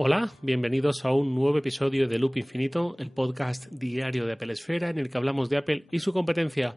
Hola, bienvenidos a un nuevo episodio de Loop Infinito, el podcast diario de Apple Esfera en el que hablamos de Apple y su competencia.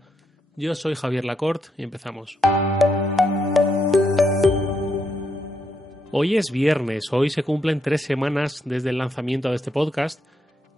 Yo soy Javier Lacorte y empezamos. Hoy es viernes, hoy se cumplen tres semanas desde el lanzamiento de este podcast.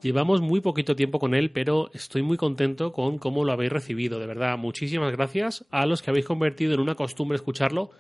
Llevamos muy poquito tiempo con él, pero estoy muy contento con cómo lo habéis recibido. De verdad, muchísimas gracias a los que habéis convertido en una costumbre escucharlo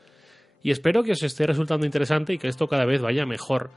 y espero que os esté resultando interesante y que esto cada vez vaya mejor.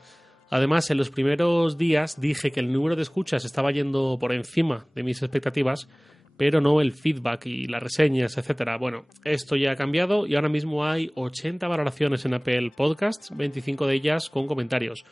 Además, en los primeros días dije que el número de escuchas estaba yendo por encima de mis expectativas, pero no el feedback y las reseñas, etcétera. Bueno, esto ya ha cambiado y ahora mismo hay 80 valoraciones en Apple Podcasts, 25 de ellas con comentarios.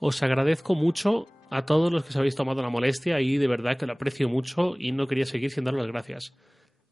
Os agradezco mucho a todos los que os habéis tomado la molestia y de verdad que lo aprecio mucho y no quería seguir sin daros las gracias.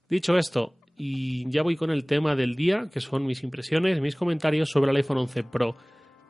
Dicho esto, y ya voy con el tema del día, que son mis impresiones, mis comentarios sobre el iPhone 11 Pro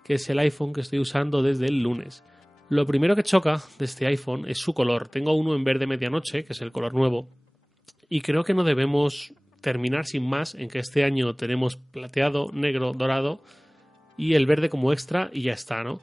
que es el iPhone que estoy usando desde el lunes. Lo primero que choca de este iPhone es su color. Tengo uno en verde medianoche, que es el color nuevo, y creo que no debemos terminar sin más en que este año tenemos plateado, negro, dorado y el verde como extra y ya está, ¿no?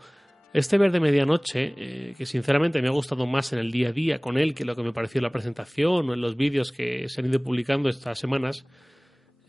Este verde medianoche, eh, que sinceramente me ha gustado más en el día a día con él que lo que me pareció en la presentación o en los vídeos que se han ido publicando estas semanas,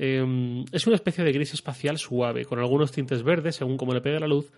Em, es una especie de gris espacial suave, con algunos tintes verdes según como le pega la luz,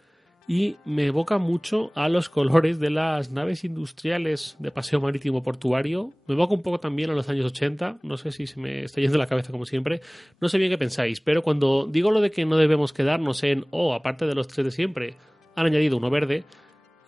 y me evoca mucho a los colores de las naves industriales de paseo marítimo portuario. Me evoca un poco también a los años 80, no sé si se me está yendo la cabeza como siempre, no sé bien qué pensáis, pero cuando digo lo de que no debemos quedarnos en, oh, aparte de los tres de siempre, han añadido uno verde,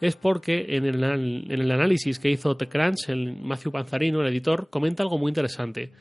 es porque en el, en el análisis que hizo TechCrunch, el Matthew Panzarino, el editor, comenta algo muy interesante.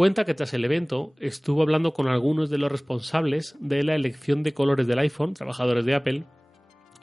Cuenta que tras el evento estuvo hablando con algunos de los responsables de la elección de colores del iPhone, trabajadores de Apple,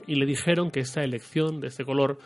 y le dijeron que esta elección de este color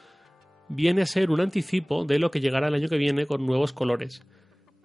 viene a ser un anticipo de lo que llegará el año que viene con nuevos colores.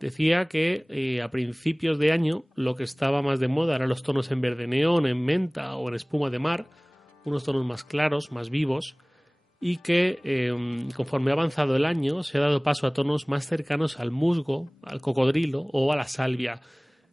Decía que eh, a principios de año lo que estaba más de moda eran los tonos en verde neón, en menta o en espuma de mar, unos tonos más claros, más vivos, y que em, conforme ha avanzado el año se ha dado paso a tonos más cercanos al musgo, al cocodrilo o a la salvia,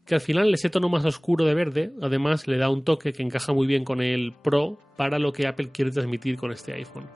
que al final ese tono más oscuro de verde además le da un toque que encaja muy bien con el Pro para lo que Apple quiere transmitir con este iPhone.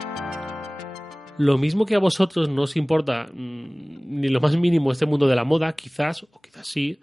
Lo mismo que a vosotros no os importa mm, ni lo más mínimo este mundo de la moda, quizás, o quizás sí,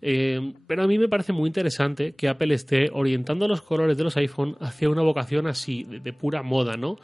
em, pero a mí me parece muy interesante que Apple esté orientando los colores de los iPhone hacia una vocación así, de pura moda, ¿no?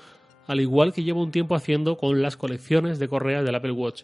Al igual que llevo un tiempo haciendo con las colecciones de correas del Apple Watch.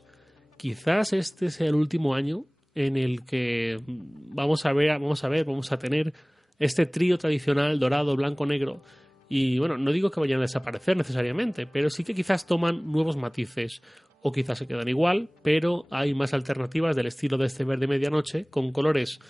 Quizás este sea el último año en el que vamos a ver, vamos a ver, vamos a tener este trío tradicional dorado, blanco, negro. Y bueno, no digo que vayan a desaparecer necesariamente, pero sí que quizás toman nuevos matices o quizás se quedan igual, pero hay más alternativas del estilo de este verde medianoche con colores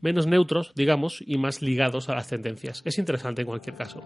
menos neutros, digamos, y más ligados a las tendencias. Es interesante en cualquier caso.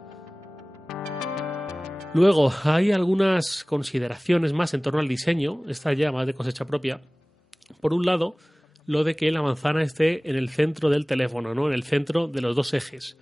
Luego, hay algunas consideraciones más en torno al diseño, esta ya más de cosecha propia. Por un lado, lo de que la manzana esté en el centro del teléfono, ¿no? En el centro de los dos ejes.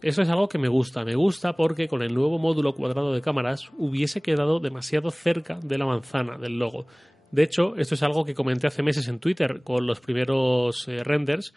Eso es algo que me gusta. Me gusta porque con el nuevo módulo cuadrado de cámaras hubiese quedado demasiado cerca de la manzana del logo. De hecho, esto es algo que comenté hace meses en Twitter con los primeros eh, renders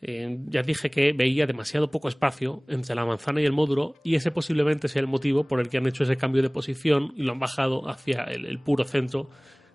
eh, ya dije que veía demasiado poco espacio entre la manzana y el módulo y ese posiblemente sea el motivo por el que han hecho ese cambio de posición y lo han bajado hacia el, puro centro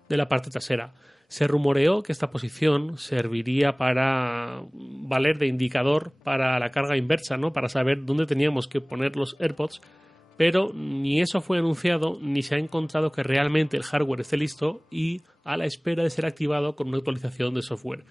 de la parte trasera. Se rumoreó que esta posición serviría para valer de indicador para la carga inversa, ¿no? Para saber dónde teníamos que poner los AirPods, pero ni eso fue anunciado ni se ha encontrado que realmente el hardware esté listo y a la espera de ser activado con una actualización de software.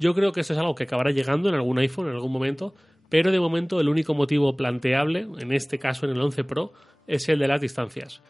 Yo creo que eso es algo que acabará llegando en algún iPhone en algún momento, pero de momento el único motivo planteable, en este caso en el 11 Pro, es el de las distancias.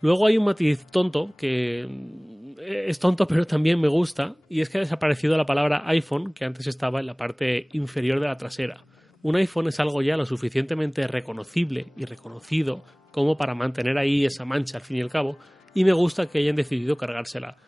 Luego hay un matiz tonto que eh, es tonto pero también me gusta y es que ha desaparecido la palabra iPhone que antes estaba en la parte inferior de la trasera. Un iPhone es algo ya lo suficientemente reconocible y reconocido como para mantener ahí esa mancha al fin y al cabo y me gusta que hayan decidido cargársela.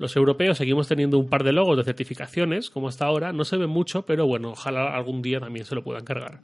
Los europeos seguimos teniendo un par de logos de certificaciones, como hasta ahora. No se ve mucho, pero bueno, ojalá algún día también se lo puedan cargar.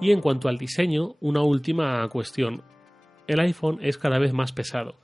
Y en cuanto al diseño, una última cuestión. El iPhone es cada vez más pesado.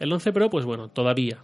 El 11 Pro, pues bueno, todavía,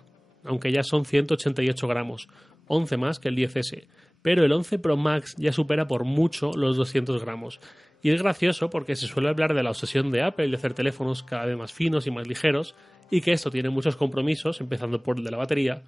aunque ya son 188 gramos, 11 más que el 10S. Pero el 11 Pro Max ya supera por mucho los 200 gramos Y es gracioso porque se suele hablar de la obsesión de Apple de hacer teléfonos cada vez más finos y más ligeros y que esto tiene muchos compromisos, empezando por el de la batería,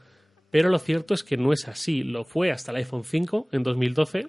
pero lo cierto es que no es así. Lo fue hasta el iPhone 5 en 2012,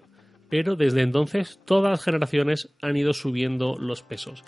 pero desde entonces todas las generaciones han ido subiendo los pesos.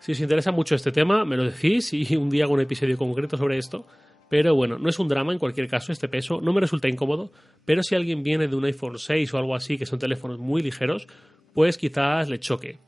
Si os interesa mucho este tema, me lo decís y un día hago un episodio concreto sobre esto. Pero bueno, no es un drama en cualquier caso este peso, no me resulta incómodo, pero si alguien viene de un iPhone 6 o algo así, que son teléfonos muy ligeros, pues quizás le choque.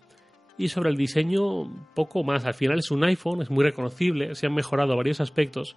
Y sobre el diseño, poco más. Al final es un iPhone, es muy reconocible, se han mejorado varios aspectos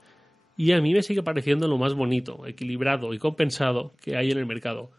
y a mí me sigue pareciendo lo más bonito, equilibrado y compensado que hay en el mercado.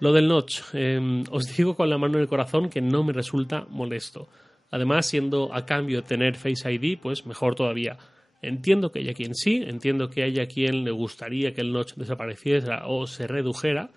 Lo del notch, em, os digo con la mano en el corazón que no me resulta molesto. Además, siendo a cambio tener Face ID, pues mejor todavía. Entiendo que haya quien sí, entiendo que haya quien le gustaría que el notch desapareciera o se redujera,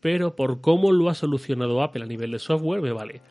pero por cómo lo ha solucionado Apple a nivel de software me vale.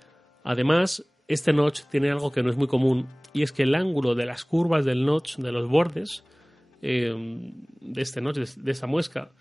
Además, este notch tiene algo que no es muy común y es que el ángulo de las curvas del notch, de los bordes eh, de este notch, de esta muesca,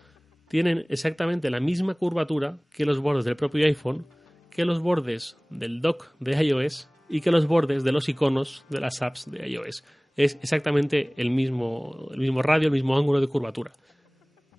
tienen exactamente la misma curvatura que los bordes del propio iPhone, que los bordes del dock de iOS y que los bordes de los iconos de las apps de iOS es exactamente el mismo, el mismo radio, el mismo ángulo de curvatura.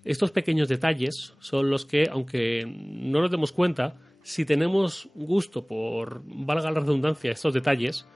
Estos pequeños detalles son los que, aunque no nos demos cuenta, si tenemos gusto por, valga la redundancia, estos detalles,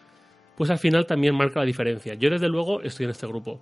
pues al final también marca la diferencia. Yo desde luego estoy en este grupo.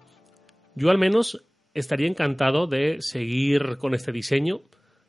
Yo al menos estaría encantado de seguir con este diseño,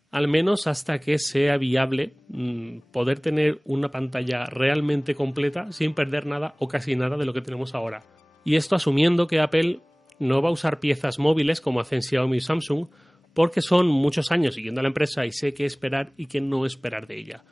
al menos hasta que sea viable mm, poder tener una pantalla realmente completa sin perder nada o casi nada de lo que tenemos ahora. Y esto asumiendo que Apple no va a usar piezas móviles como hacen Xiaomi y Samsung, porque son muchos años siguiendo a la empresa y sé qué esperar y qué no esperar de ella.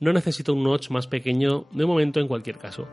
No necesito un notch más pequeño de momento en cualquier caso.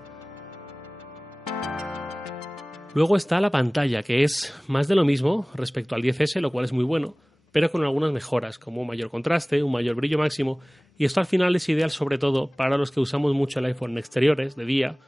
Luego está la pantalla, que es más de lo mismo respecto al 10S, lo cual es muy bueno, pero con algunas mejoras, como un mayor contraste, un mayor brillo máximo, y esto al final es ideal sobre todo para los que usamos mucho el iPhone exteriores, de día,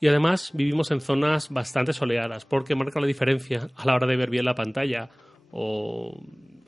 y además vivimos en zonas bastante soleadas, porque marca la diferencia a la hora de ver bien la pantalla o,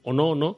no, ¿no?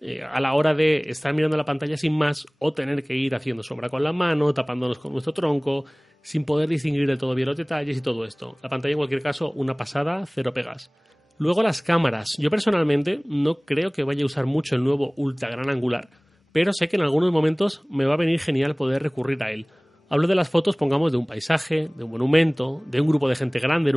Eh, a la hora de estar mirando la pantalla sin más o tener que ir haciendo sombra con la mano, tapándonos con nuestro tronco, sin poder distinguir de todo bien los detalles y todo esto. La pantalla en cualquier caso, una pasada, cero pegas. Luego las cámaras. Yo personalmente no creo que vaya a usar mucho el nuevo ultra gran angular, pero sé que en algunos momentos me va a venir genial poder recurrir a él. Hablo de las fotos, pongamos, de un paisaje, de un monumento, de un grupo de gente grande en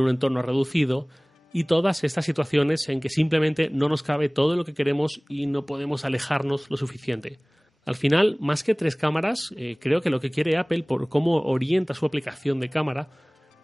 un entorno reducido, y todas estas situaciones en que simplemente no nos cabe todo lo que queremos y no podemos alejarnos lo suficiente. Al final, más que tres cámaras, eh, creo que lo que quiere Apple por cómo orienta su aplicación de cámara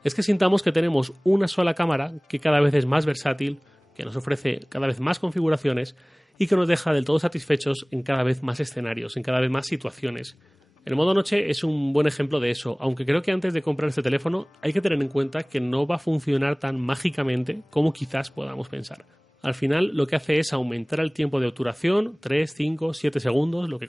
es que sintamos que tenemos una sola cámara que cada vez es más versátil, que nos ofrece cada vez más configuraciones y que nos deja del todo satisfechos en cada vez más escenarios, en cada vez más situaciones. El modo noche es un buen ejemplo de eso, aunque creo que antes de comprar este teléfono hay que tener en cuenta que no va a funcionar tan mágicamente como quizás podamos pensar. Al final lo que hace es aumentar el tiempo de obturación 3, 5, 7 segundos, lo que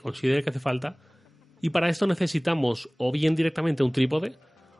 considere que hace falta, y para esto necesitamos o bien directamente un trípode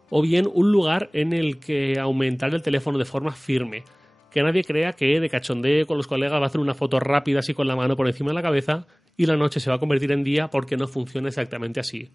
o bien un lugar en el que aumentar el teléfono de forma firme. Que nadie crea que de cachondeo con los colegas va a hacer una foto rápida así con la mano por encima de la cabeza y la noche se va a convertir en día porque no funciona exactamente así.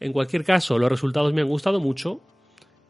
En cualquier caso, los resultados me han gustado mucho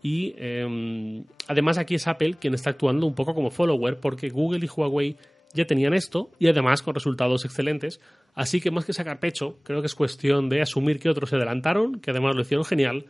y em, además aquí es Apple quien está actuando un poco como follower porque Google y Huawei ya tenían esto y además con resultados excelentes. Así que más que sacar pecho, creo que es cuestión de asumir que otros se adelantaron, que además lo hicieron genial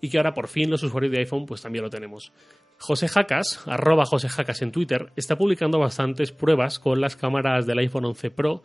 y que ahora por fin los usuarios de iPhone pues también lo tenemos. José Jacas, arroba José Jacas en Twitter, está publicando bastantes pruebas con las cámaras del iPhone 11 Pro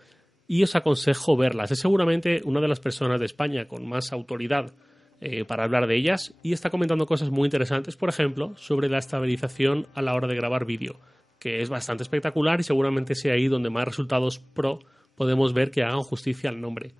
y os aconsejo verlas. Es seguramente una de las personas de España con más autoridad eh, para hablar de ellas y está comentando cosas muy interesantes, por ejemplo, sobre la estabilización a la hora de grabar vídeo, que es bastante espectacular y seguramente sea ahí donde más resultados pro podemos ver que hagan justicia al nombre.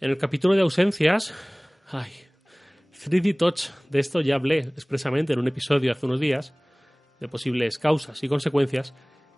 En el capítulo de ausencias, ay, 3D Touch, de esto ya hablé expresamente en un episodio hace unos días, de posibles causas y consecuencias,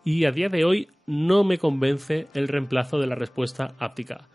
y a día de hoy no me convence el reemplazo de la respuesta áptica.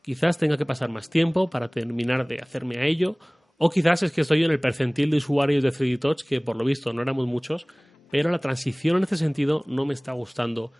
Quizás tenga que pasar más tiempo para terminar de hacerme a ello, o quizás es que estoy en el percentil de usuarios de 3D Touch, que por lo visto no éramos muchos, pero la transición en este sentido no me está gustando.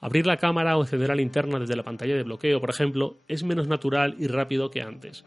Abrir la cámara o encender la linterna desde la pantalla de bloqueo, por ejemplo, es menos natural y rápido que antes.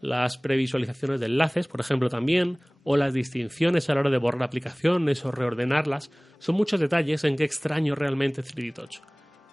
Las previsualizaciones de enlaces, por ejemplo, también, o las distinciones a la hora de borrar aplicaciones o reordenarlas, son muchos detalles en que extraño realmente 3D Touch.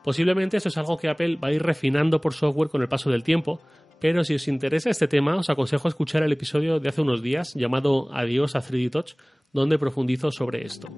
Posiblemente eso es algo que Apple va a ir refinando por software con el paso del tiempo, pero si os interesa este tema, os aconsejo escuchar el episodio de hace unos días llamado Adiós a 3D Touch, donde profundizo sobre esto.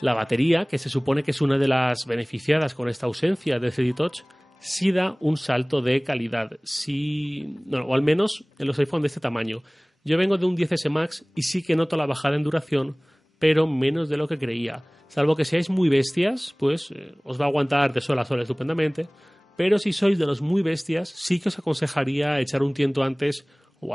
La batería, que se supone que es una de las beneficiadas con esta ausencia de 3D Touch, sí da un salto de calidad, sí, o al menos en los iPhones de este tamaño. Yo vengo de un 10S Max y sí que noto la bajada en duración, pero menos de lo que creía. Salvo que seáis muy bestias, pues eh, os va a aguantar de sol a sol estupendamente. Pero si sois de los muy bestias, sí que os aconsejaría echar un tiento antes o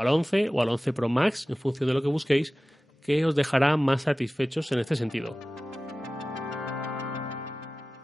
al 11 o al 11 Pro Max, en función de lo que busquéis, que os dejará más satisfechos en este sentido.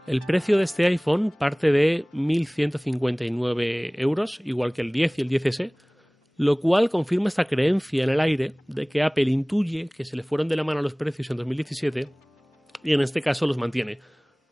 El precio de este iPhone parte de 1.159 euros, igual que el 10 y el 10S, lo cual confirma esta creencia en el aire de que Apple intuye que se le fueron de la mano los precios en 2017 y en este caso los mantiene.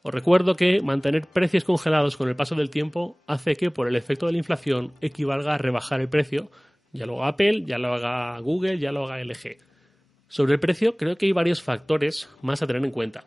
Os recuerdo que mantener precios congelados con el paso del tiempo hace que por el efecto de la inflación equivalga a rebajar el precio, ya lo haga Apple, ya lo haga Google, ya lo haga LG. Sobre el precio creo que hay varios factores más a tener en cuenta.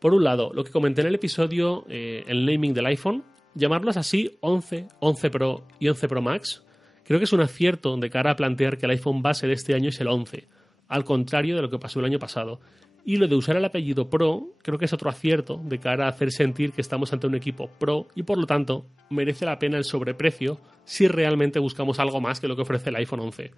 Por un lado, lo que comenté en el episodio, eh, el naming del iPhone, llamarlos así 11, 11 Pro y 11 Pro Max, creo que es un acierto de cara a plantear que el iPhone base de este año es el 11, al contrario de lo que pasó el año pasado. Y lo de usar el apellido Pro creo que es otro acierto de cara a hacer sentir que estamos ante un equipo Pro y por lo tanto merece la pena el sobreprecio si realmente buscamos algo más que lo que ofrece el iPhone 11.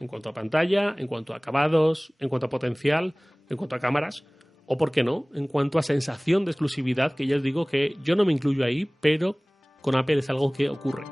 En cuanto a pantalla, en cuanto a acabados, en cuanto a potencial, en cuanto a cámaras, o por qué no, en cuanto a sensación de exclusividad, que ya os digo que yo no me incluyo ahí, pero con Apple es algo que ocurre.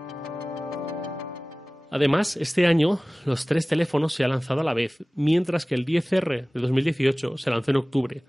Además, este año los tres teléfonos se han lanzado a la vez, mientras que el 10R de 2018 se lanzó en octubre,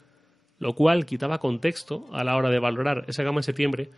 lo cual quitaba contexto a la hora de valorar esa gama en septiembre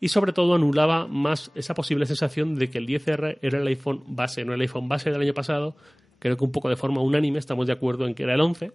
y sobre todo anulaba más esa posible sensación de que el 10R era el iPhone base, no el iPhone base del año pasado, creo que un poco de forma unánime estamos de acuerdo en que era el 11,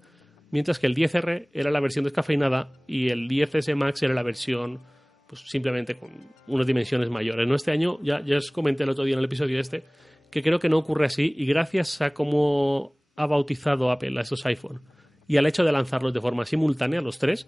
mientras que el 10R era la versión descafeinada y el 10S Max era la versión pues simplemente con unas dimensiones mayores. ¿no? Este año, ya, ya os comenté el otro día en el episodio este, que creo que no ocurre así y gracias a cómo ha bautizado Apple a esos iPhone y al hecho de lanzarlos de forma simultánea, los tres,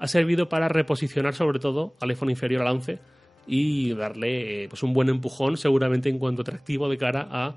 ha servido para reposicionar sobre todo al iPhone inferior al 11 y darle pues, un buen empujón seguramente en cuanto atractivo de cara a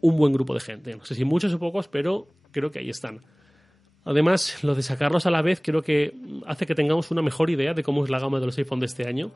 un buen grupo de gente. No sé si muchos o pocos, pero creo que ahí están. Además, lo de sacarlos a la vez creo que hace que tengamos una mejor idea de cómo es la gama de los iPhone de este año.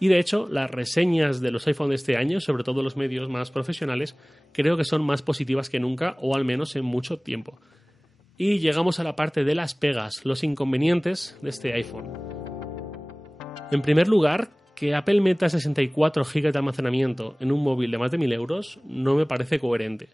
Y de hecho, las reseñas de los iPhone de este año, sobre todo los medios más profesionales, creo que son más positivas que nunca, o al menos en mucho tiempo. Y llegamos a la parte de las pegas, los inconvenientes de este iPhone. En primer lugar, que Apple meta 64 GB de almacenamiento en un móvil de más de 1000 euros no me parece coherente.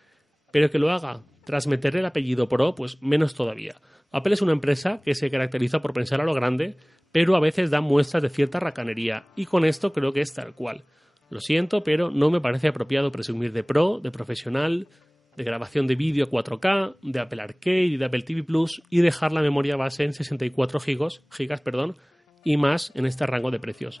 Pero que lo haga tras meter el apellido Pro, pues menos todavía. Apple es una empresa que se caracteriza por pensar a lo grande, pero a veces da muestras de cierta racanería, y con esto creo que es tal cual. Lo siento, pero no me parece apropiado presumir de Pro, de profesional, de grabación de vídeo 4K, de Apple Arcade y de Apple TV Plus y dejar la memoria base en 64 gigas, gigas perdón, y más en este rango de precios.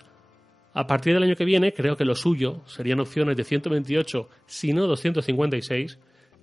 A partir del año que viene, creo que lo suyo serían opciones de 128, si no 256,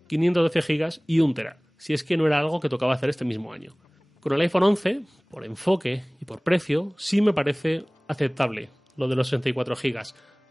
512 GB y 1 TB, si es que no era algo que tocaba hacer este mismo año. Con el iPhone 11, por enfoque y por precio, sí me parece aceptable lo de los 64 GB.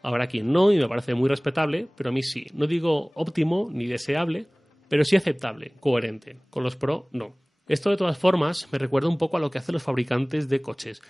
Habrá quien no y me parece muy respetable, pero a mí sí. No digo óptimo ni deseable, pero sí aceptable, coherente. Con los Pro, no. Esto de todas formas me recuerda un poco a lo que hacen los fabricantes de coches.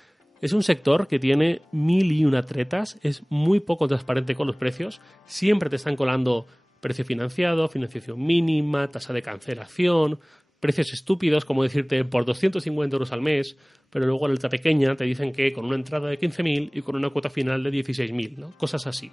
Es un sector que tiene mil y una tretas, es muy poco transparente con los precios, siempre te están colando precio financiado, financiación mínima, tasa de cancelación, precios estúpidos, como decirte por 250 euros al mes, pero luego en letra pequeña te dicen que con una entrada de 15.000 y con una cuota final de 16.000, ¿no? Cosas así.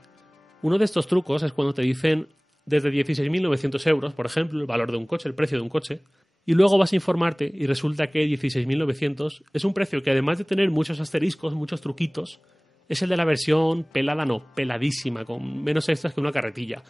Uno de estos trucos es cuando te dicen desde 16.900 euros, por ejemplo, el valor de un coche, el precio de un coche, y luego vas a informarte y resulta que 16.900 es un precio que además de tener muchos asteriscos, muchos truquitos, es el de la versión pelada, no, peladísima, con menos extras que una carretilla.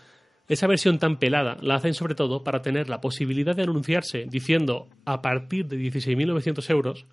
Esa versión tan pelada la hacen sobre todo para tener la posibilidad de anunciarse diciendo a partir de 16.900 euros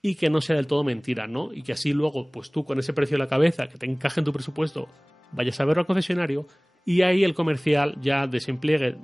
y que no sea del todo mentira, ¿no? Y que así luego, pues tú con ese precio en la cabeza, que te encaje en tu presupuesto, vayas a verlo al concesionario y ahí el comercial ya despliegue,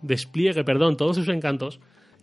despliegue perdón, todos sus encantos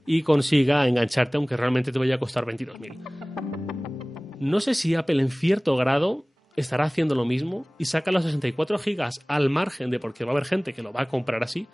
y consiga engancharte aunque realmente te vaya a costar 22.000. No sé si Apple en cierto grado estará haciendo lo mismo y saca los 64 GB al margen de porque va a haber gente que lo va a comprar así,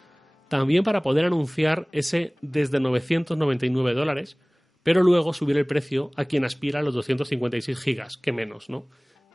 también para poder anunciar ese desde 999 dólares, pero luego subir el precio a quien aspira a los 256 GB, que menos, ¿no?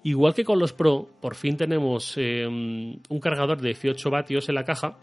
Igual que con los Pro, por fin tenemos eh, un cargador de 18 vatios en la caja.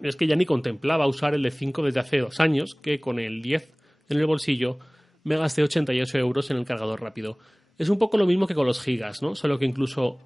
Es que ya ni contemplaba usar el de 5 desde hace dos años, que con el 10 en el bolsillo me gasté 88 euros en el cargador rápido. Es un poco lo mismo que con los gigas, ¿no? Solo que incluso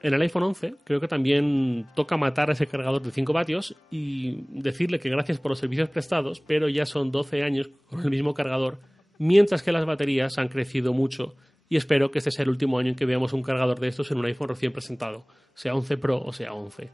en el iPhone 11 creo que también toca matar a ese cargador de 5 vatios y decirle que gracias por los servicios prestados, pero ya son 12 años con el mismo cargador, mientras que las baterías han crecido mucho y espero que este sea el último año en que veamos un cargador de estos en un iPhone recién presentado, sea 11 Pro o sea 11.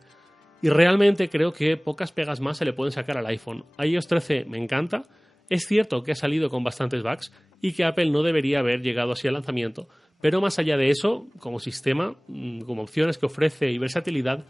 Y realmente creo que pocas pegas más se le pueden sacar al iPhone. iOS 13 me encanta. Es cierto que ha salido con bastantes bugs y que Apple no debería haber llegado así al lanzamiento, pero más allá de eso, como sistema, mm, como opciones que ofrece y versatilidad,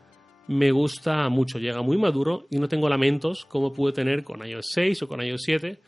me gusta mucho. Llega muy maduro y no tengo lamentos como pude tener con iOS 6 o con iOS 7.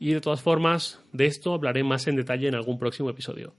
Y de todas formas, de esto hablaré más en detalle en algún próximo episodio.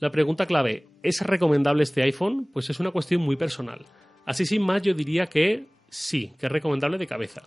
La pregunta clave, ¿es recomendable este iPhone? Pues es una cuestión muy personal. Así sin más yo diría que sí, que es recomendable de cabeza.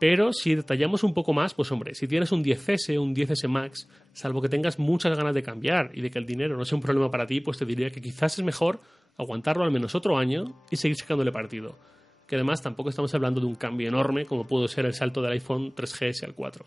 Pero si detallamos un poco más, pues hombre, si tienes un 10S o un 10S Max, salvo que tengas muchas ganas de cambiar y de que el dinero no sea un problema para ti, pues te diría que quizás es mejor aguantarlo al menos otro año y seguir sacándole partido. Que además tampoco estamos hablando de un cambio enorme como pudo ser el salto del iPhone 3GS al 4.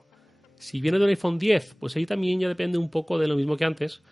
Si viene de un iPhone 10, pues ahí también ya depende un poco de lo mismo que antes,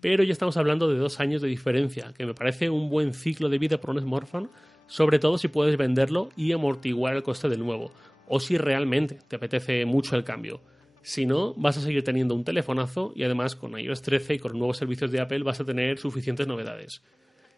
pero ya estamos hablando de dos años de diferencia, que me parece un buen ciclo de vida por un smartphone, sobre todo si puedes venderlo y amortiguar el coste del nuevo, o si realmente te apetece mucho el cambio. Si no, vas a seguir teniendo un telefonazo y además con iOS 13 y con nuevos servicios de Apple vas a tener suficientes novedades.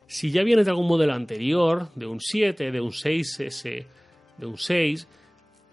Si ya vienes de algún modelo anterior, de un 7, de un 6S, de un 6,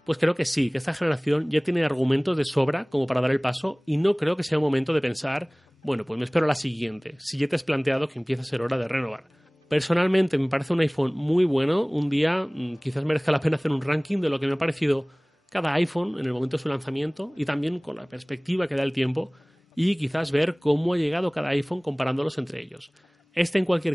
pues creo que sí, que esta generación ya tiene argumentos de sobra como para dar el paso y no creo que sea un momento de pensar bueno, pues me espero la siguiente, si ya te has planteado que empieza a ser hora de renovar. Personalmente me parece un iPhone muy bueno. Un día mm, quizás merezca la pena hacer un ranking de lo que me ha parecido cada iPhone en el momento de su lanzamiento y también con la perspectiva que da el tiempo y quizás ver cómo ha llegado cada iPhone comparándolos entre ellos. Este en cualquier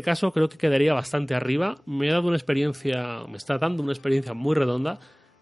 caso creo que quedaría bastante arriba. Me ha dado una experiencia, me está dando una experiencia muy redonda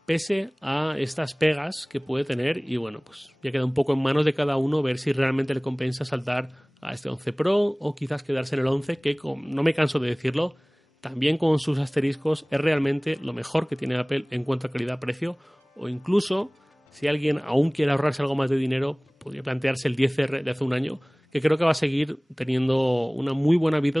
pese a estas pegas que puede tener y bueno, pues ya queda un poco en manos de cada uno ver si realmente le compensa saltar a este 11 Pro o quizás quedarse en el 11 que no me canso de decirlo, también con sus asteriscos es realmente lo mejor que tiene Apple en cuanto a calidad-precio o incluso si alguien aún quiere ahorrarse algo más de dinero podría plantearse el 10R de hace un año que creo que va a seguir teniendo una muy buena vida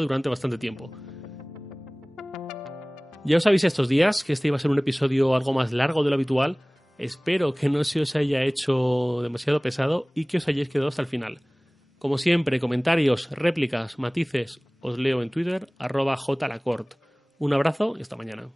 durante bastante tiempo. Ya os sabéis estos días que este iba a ser un episodio algo más largo de lo habitual. Espero que no se os haya hecho demasiado pesado y que os hayáis quedado hasta el final. Como siempre, comentarios, réplicas, matices, os leo en Twitter, arroba jlacort. Un abrazo y hasta mañana.